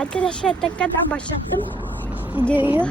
Arkadaşlar tekrardan başlattım videoyu.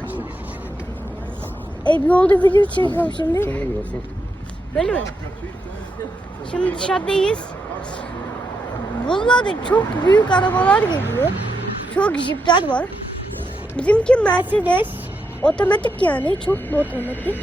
E, bir oldu video çekiyorum şimdi. Böyle mi? Şimdi dışarıdayız. Vallahi çok büyük arabalar geliyor. Çok jipler var. Bizimki Mercedes. Otomatik yani. Çok otomatik.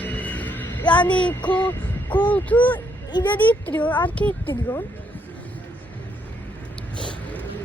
Yani ko koltuğu ileri ittiriyor, arka ittiriyor.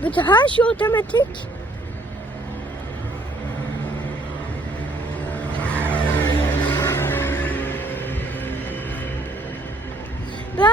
Bütün her şey otomatik.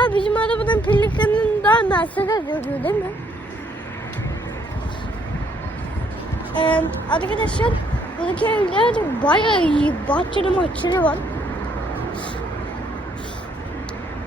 Ya bizim arabanın pelikanının daha Mercedes yazıyor değil mi? Ee, arkadaşlar buradaki evler bayağı iyi. Bahçeli mahçeli var.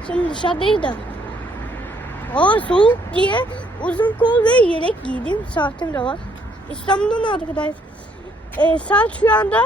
Şimdi dışarıdayız da. Aa soğuk diye uzun kol ve yelek giydim. Saatim de var. İstanbul'dan arkadaşlar. Ee, saat şu anda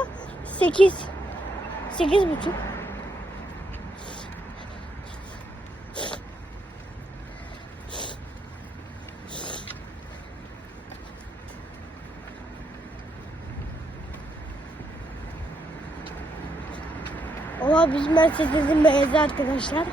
8. 8 buçuk. Oha bizim Mercedes'in beyazı arkadaşlar.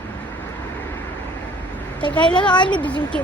Tekerleri aynı bizimki.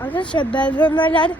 Arkadaşlar BMW'ler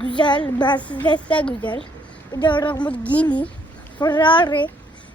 güzel, Mercedes'ler güzel. Bir de Lamborghini, Ferrari,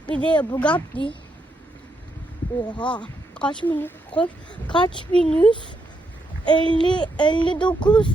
bir de Bugatti. Oha, kaç bin, kaç, kaç bin yüz? 50, 59,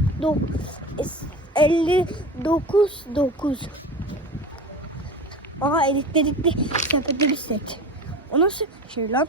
59, 9. Aa elektrikli sepetli bisiklet. O nasıl şey lan?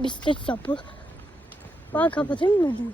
Bisiklet sapı. Bak kapatayım mı diyor.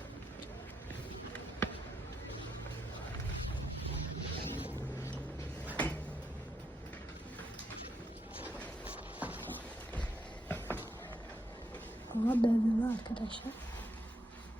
Ama BMW arkadaşlar.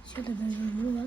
Şurada BMW var.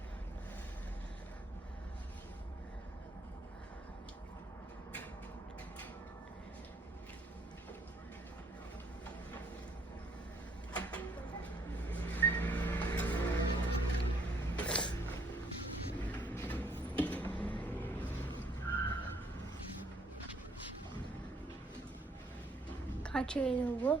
Kaç euro bu?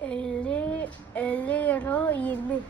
50 50 euro 20.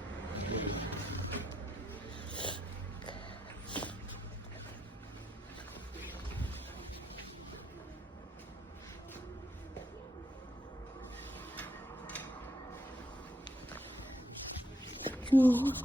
Tut,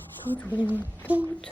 tut.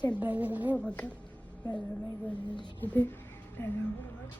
Sen BMW'ye bakın. BMW gördüğünüz gibi BMW var.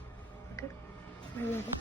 Bakın. BMW.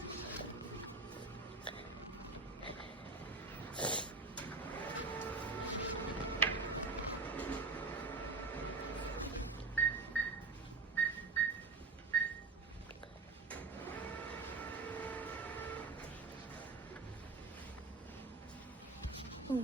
Hmm.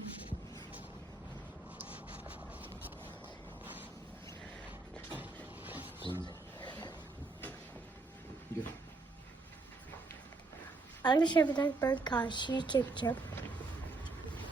Arkadaşlar bir dakika ben karşıyı çekeceğim.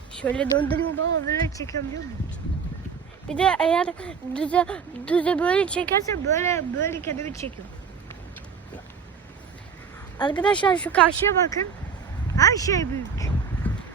Şöyle döndürüyorum ama böyle çekebiliyor muyum? Bir de eğer düze düze böyle çekerse böyle böyle kendimi çekiyorum. Arkadaşlar şu karşıya bakın. Her şey büyük.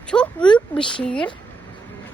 Çok büyük bir şehir.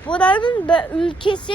Buranın ülkesi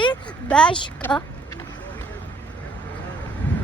Belçika.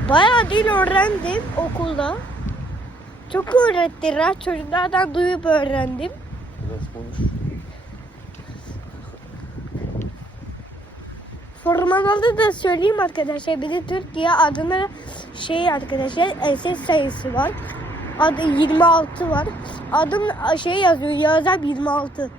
Bayağı dil öğrendim okulda. Çok öğrettiler. Çocuklardan duyup öğrendim. Biraz konuş. Formalarda da söyleyeyim arkadaşlar. Bir de Türkiye adına şey arkadaşlar SS sayısı var. Adı 26 var. Adım şey yazıyor. Yazar 26.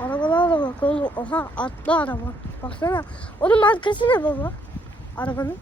Arabalara bak oğlum. Oha atlı araba. Baksana. Onun markası ne baba? arabanın?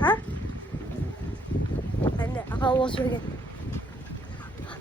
Ha? Ben de aha Volkswagen.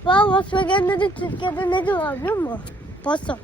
Valla Volkswagen dedi Türkiye'de ne var biliyor musun? Paso.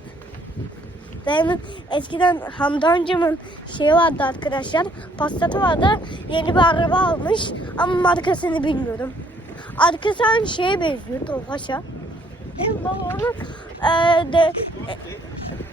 Benim eskiden Hamdancımın şeyi vardı arkadaşlar. Passat'ı vardı. Yeni bir araba almış. Ama markasını bilmiyorum. Arkası aynı şeye benziyor. Tofaş'a. Değil mi baba onu e, de,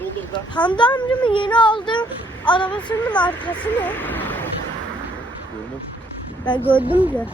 Doldurda. Hamdi amcamın yeni aldığı arabasının markası ne? Ben gördüm de.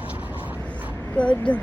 Gördüm.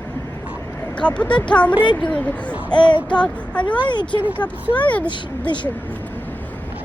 Kapıda tamir ediyordu. Ee, ta- hani var ya içerinin kapısı var ya dış, dışın.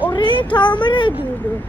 Orayı tamir ediyordu.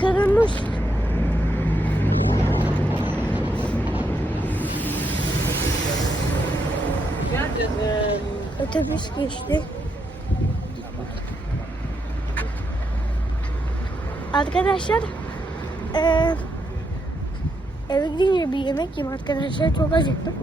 Kırılmış. Otobüs geçti. Arkadaşlar eee eve gidince bir yemek yiyeyim arkadaşlar çok acıktım.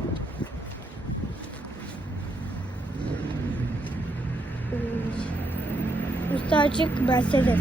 Hmm. Üstü açık Mercedes.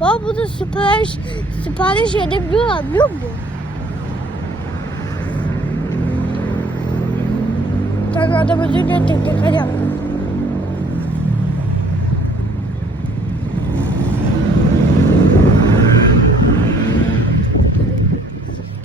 Bak bu da sipariş, sipariş edebiliyorlar biliyor musun? Bir tane adam özür dilerim yaptı.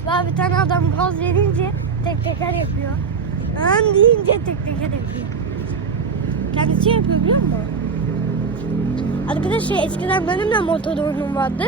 Var bir tane adam gaz verince tek teker yapıyor. Ön deyince tek teker yapıyor. Kendisi yapıyor biliyor musun? Arkadaşlar eskiden benim de motor oyunum vardı.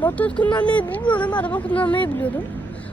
Motor kullanmayı bilmiyorum, araba kullanmayı biliyordum.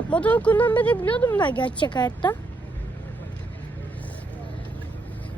Motor kullanmayı da biliyordum da gerçek hayatta.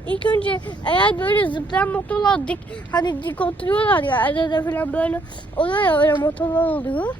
İlk önce eğer böyle zıplayan motorlar dik hani dik oturuyorlar ya arada falan böyle oluyor ya öyle motorlar oluyor.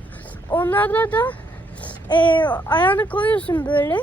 Onlarda da e, ayağını koyuyorsun böyle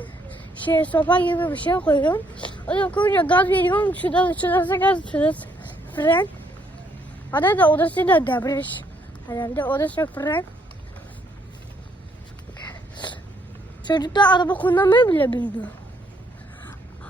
şey sopa gibi bir şey koyuyorsun. Oraya koyunca gaz veriyorsun. Şurada, şurası gaz, şurası fren. Arada orası da debriyaj. Herhalde orası fren. Çocuklar araba kullanmayı bile bilmiyor.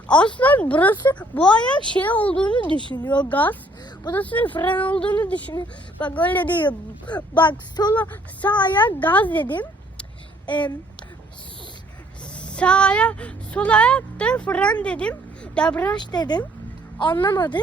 Aslan burası bu ayak şey olduğunu düşünüyor gaz. Burası fren olduğunu düşünüyor. Bak öyle değil. Bak sola sağ ayak gaz dedim. Ee, sağ ayak sol ayak da fren dedim. Debriyaj dedim. Anlamadı.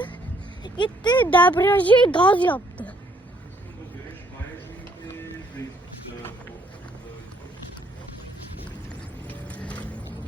Gitti debriyajı gaz yaptı.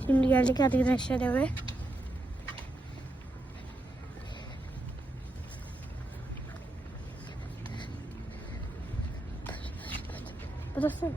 Şimdi geldik arkadaşlar eve. Burası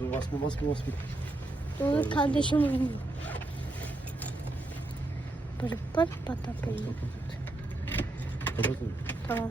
Dur basma basma basma. Doğru kardeşim uyuyor. Pır pır pata pır. Kapat onu. Tamam.